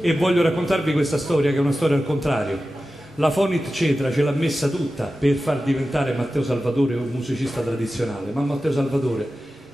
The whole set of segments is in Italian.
e voglio raccontarvi questa storia che è una storia al contrario. La Fonit Cetra ce l'ha messa tutta per far diventare Matteo Salvatore un musicista tradizionale, ma Matteo Salvatore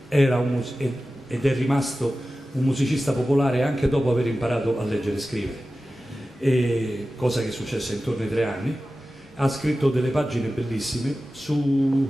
era ed è rimasto un musicista popolare anche dopo aver imparato a leggere e scrivere, e, cosa che è successa intorno ai tre anni. Ha scritto delle pagine bellissime su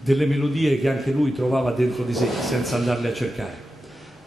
delle melodie che anche lui trovava dentro di sé senza andarle a cercare.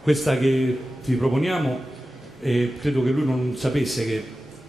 Questa che ti proponiamo, eh, credo che lui non sapesse che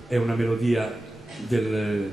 è una melodia del,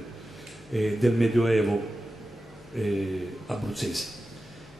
eh, del Medioevo eh, abruzzese.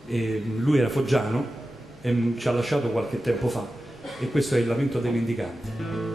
E lui era foggiano e ci ha lasciato qualche tempo fa e questo è il lamento dei mendicanti.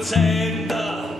azienda.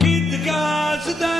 the gods casa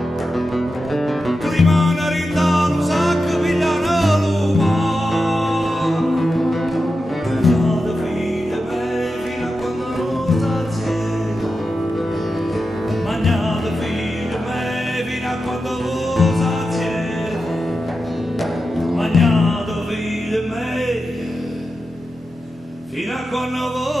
i na konowo.